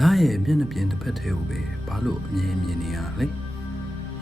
လာရဲ့မျက်နှာပြင်တစ်ဖက်တည်းကိုပဲဘာလို့အမြင်မြင်နေရလဲ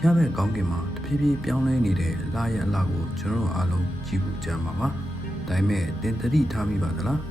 ရဘက်ကောင်းကင်မှာတဖြည်းဖြည်းပြောင်းလဲနေတဲ့လာရဲ့အလားကိုကျွန်တော်တို့အားလုံးကြည့်ဖို့ကြမ်းပါပါဒါပေမဲ့တင်တတိထားမိပါသလား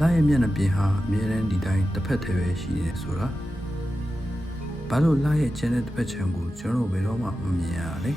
လာရဲ့မျက်နှာပြင်ဟာအမြဲတမ်းဒီတိုင်းတစ်ဖက်တည်းပဲရှိနေတယ်ဆိုတာဘာလို့လာရဲ့ကျန်တဲ့တစ်ဖက်ချမ်းကိုကျွန်တော်တို့ဘယ်တော့မှမမြင်ရလဲ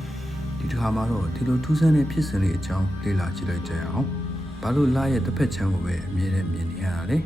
ဒီတစ်ခါမှာတော့ဒီလိုထူးဆန်းတဲ့ဖြစ်စဉ်လေးအကြောင်းလေ့လာကြည့်လိုက်ကြရအောင်ဘာလို့လာရဲ့တစ်ဖက်ချမ်းကိုပဲအမြဲတမ်းမြင်နေရတာလဲ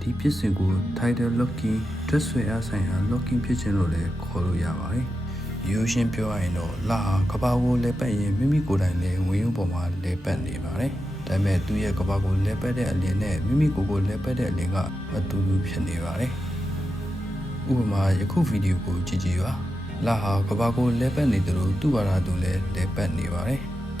ဒီဖြစ်စဉ်ကို title locking dress ဆွဲအားဆိုင်ရာ locking ဖြစ်ခြင်းလို့လည်းခေါ်လို့ရပါတယ်။ရိုးရှင်းပြောရရင်တော့လာဟာကဘာကိုလဲပတ်ရင်မိမိကိုယ်တိုင်လည်းဝင်းရုံပေါ်မှာလဲပတ်နေပါတယ်။ဒါပေမဲ့သူ့ရဲ့ကဘာကိုလဲပတ်တဲ့အလင်းနဲ့မိမိကိုယ်ကိုလဲပတ်တဲ့အလင်းကအတူတူဖြစ်နေပါတယ်။ဥပမာယခုဗီဒီယိုကိုကြည့်ကြည့်ပါ။လာဟာကဘာကိုလဲပတ်နေတယ်လို့သူ့ဘာသာသူလည်းလဲပတ်နေပါတယ်။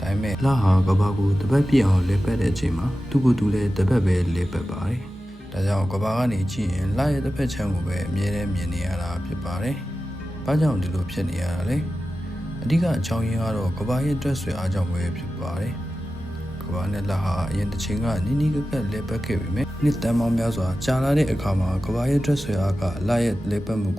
ဒါပေမဲ့လာဟာကဘာကိုတပတ်ပြည့်အောင်လဲပတ်တဲ့အချိန်မှာသူ့ကိုယ်သူလည်းတပတ်ပဲလဲပတ်ပါတယ်။ ဒါကြောင့်ကဘာကနေကြည့်ရင်လာရဲ့တစ်ဖက်ချမ်းကိုပဲအမြဲတမ်းမြင်နေရတာဖြစ်ပါတယ်။ဘာကြောင့်ဒီလိုဖြစ်နေရတာလဲ။အဓိကအကြောင်းရင်းကတော့ကဘာရဲ့အတွက်ဆွဲအားကြောင့်ပဲဖြစ်ပါတယ်။ကဘာနဲ့လာဟာအရင်တစ်ချိန်ကနီးနီးကပ်ကပ်လဲပတ်ခဲ့ပြီမဲ့နှစ်တန်းပေါင်းများစွာကြာလာတဲ့အခါမှာကဘာရဲ့အတွက်ဆွဲအားကလာရဲ့လဲပတ်မှု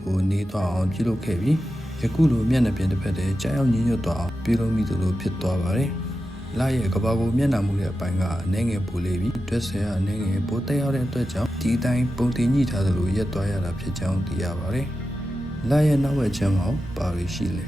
ကိုနေသွားအောင်ပြုလုပ်ခဲ့ပြီးယခုလိုမျက်နှာပြင်တစ်ဖက်တည်းကြာရောက်ညှင်းညွတ်သွားအောင်ပြုလုပ်မိသလိုဖြစ်သွားပါတယ်။ လာရဲ့ကဘာကိုမျက်နှာမူတဲ့အပိုင်းကအနေငယ်ပူလေးပြီးတွက်ဆရာအနေငယ်ပိုတက်ရောက်တဲ့အတွက်ကြောင့်ဒီအတိုင်းပုံတင်ညှိထားသလိုရက်သွားရတာဖြစ်ကြောင်းသိရပါတယ်။လာရဲ့နောက်ဝက်ချမ်းမှာပါရီရှိလေ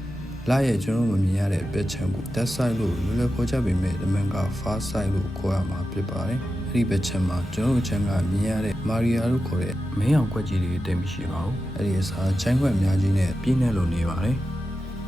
။လာရဲ့ကျွန်တော်မမြင်ရတဲ့ဘက်ချမ်းကို that side လို့လွယ်လွယ်ခေါ်ကြပေမဲ့အမှန်က far side လို့ခေါ်ရမှာဖြစ်ပါတယ်။အဲ့ဒီဘက်ချမ်းမှာကျွန်တော်ချမ်းကမြင်ရတဲ့မာရီယာလို့ခေါ်တဲ့မင်းအောင်ကွက်ကြီးတွေတိတ်မရှိပါဘူး။အဲ့ဒီအစားချမ်းခွက်အများကြီးနဲ့ပြည့်နေလို့နေပါတယ်။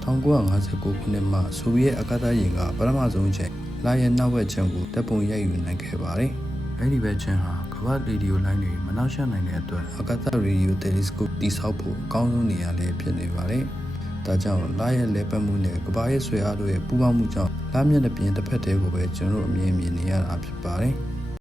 1959ခုနှစ်မှာဆိုဗီယက်အကာသယာဉ်ကပထမဆုံးချိန်လာရဲ့နောက်ဝက်ချံကိုတပ်ပုံရိုက်ယူနိုင်ခဲ့ပါတယ်။အဲဒီဘက်ချံဟာကမ္ဘာရေဒီယိုလိုင်းတွေမနှောက်ယှက်နိုင်တဲ့အတွက်အကာသရေဒီယိုတယ်လီစကုပ်တိစောက်ဖို့အကောင်းဆုံးနေရာလေးဖြစ်နေပါတယ်။ဒါကြောင့်လာရဲ့လဲပတ်မှုနဲ့ကမ္ဘာရဲ့ဆွဲအားတို့ရဲ့ပူးပေါင်းမှုကြောင့်လာမျက်နှာပြင်တစ်ဖက်တည်းကိုပဲကျွန်တော်တို့အမြင်မြင်နေရတာဖြစ်ပါတယ်။